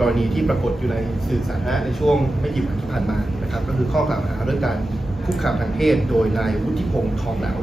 กรณีที่ปรากฏอยู่ในสื่อสาธารณะในช่วงไม่กี่วันที่ผ่านมานะครับก็คือข้อกล่าวหาเรื่องการคุกคามทางเพศโดยนายวุฒิพงษ์ทองเหลา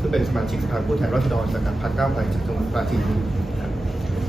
ซึ่งเป็นสมาชิกสภาผู้แทนราษฎรสังกัดพรรคก้าวไกลจากจังหวัดปราจีนบุรี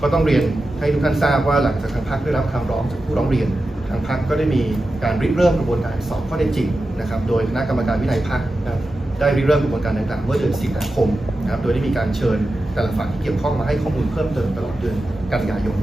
ก็ต้องเรียนให้ทุกท่านทราบว่าหลังจากทางพรรคได้รับคำร้องจากผู้ร้องเรียน ทางพรรคก็ได้มีการริเริ่มกระบวนการสอบข้อเท็จจริงนะครับโดยคณะกรรมการวินัยพรรคนะครับได้ริเริ่มกระบวนการต่างๆเมื่อเดือนสิงหาคมนะครับโดยได้มีการเชิญแต่ละฝ่ายที่เกี่ยวข้องมาให้ข้อมูลเพิ่มเติมตลอดเดือนกันยายน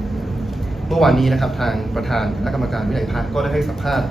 มื่อวานนี้นะครับทางประธานคณะกรรมการวินัยพรรคก็ได้ให้สัมภาษณ์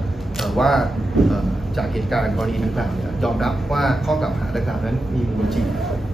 ว่าจากเหตุการณ์กรณีดังกล่าวเนี่ยยอมรับว่าข้อกล่าวหาดังกล่าวนั้นมีมูลจริง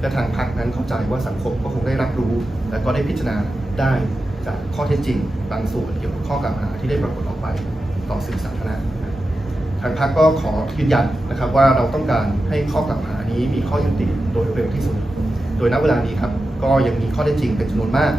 และทางพรรคนั้นเข้าใจว่าสังคมก็คงได้รับรู้ และก็ได้พิจารณาได้จากข้อเท็จจริง บางส่วนเกี่ยวกับข้อกล่าวหาที่ได้ปรากฏออกไปต่อสื่อสาธารณะทางพรรคก็ขอยืนยันนะครับว่าเราต้องการให้ข้อกล่าวหานี้มีข้อยุติโดยเร็วที่สุด โดยณเวลานี้ครับก็ยังมีข้อเท็จจริงเป็นจำนวนมาก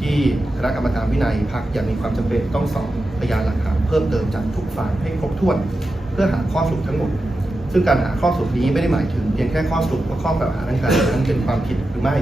ที่คณะกรรมการวินัยพรรคยังมีความจำเป็นต้องสอบพยานหลักฐานเพิ่มเติมจากทุกฝ่ายให้ครบถ้วน เพื่อหาข้อสรุปทั้งหมด ซึ่งการหาข้อสรุปนี้ไม่ได้หมายถึงเพียงแค่ข้อสรุปว่าข้อกล่าวหาดังกล่าวนั้นเป็นความผิดหรือไม่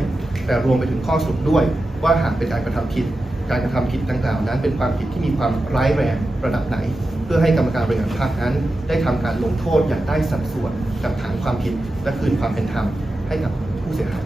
แต่รวมไปถึงข้อสรุปด้วยว่าหากเป็นการกระทำผิด การกระทำผิดดังกล่าวนั้น เป็นความผิดที่มีความร้ายแรงระดับไหน เพื่อให้กรรมการบริหารพรรคนั้น ได้ทำการลงโทษอย่างได้สัดส่วนกับฐานความผิดและคืนความเป็นธรรมให้กับผู้เสียหาย